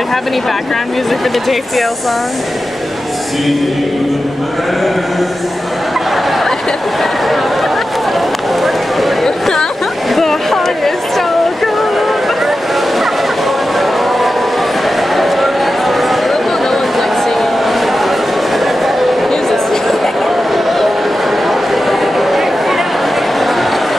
Did they have any background music for the JCL song?